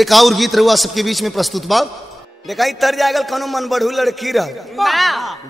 एक और गीत रहुआ सबके बीच में प्रस्तुत बा। देखाई तर जागल कोनो मन बढ़ू लड़की रह।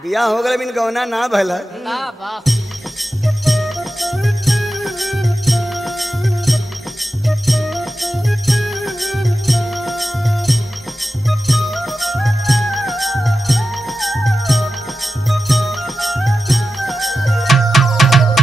बियाह हो गए बिन गौना ना भैल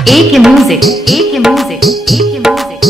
AK Music, AK Music, AK Music,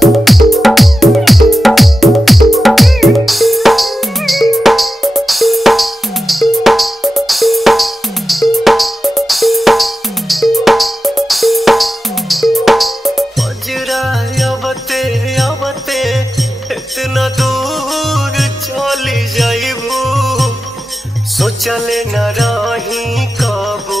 सोचले न रही कबो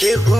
केहू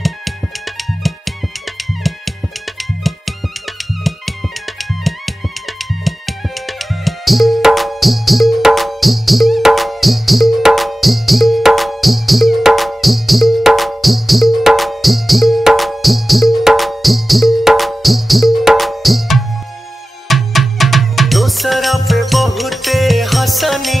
पे बहुते हसनी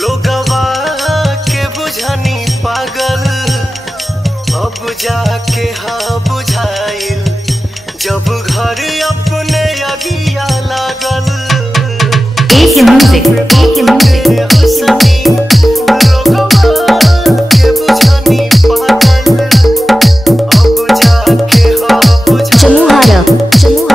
लोगवा के बुझनी पागल। अब जाके हाँ बुझा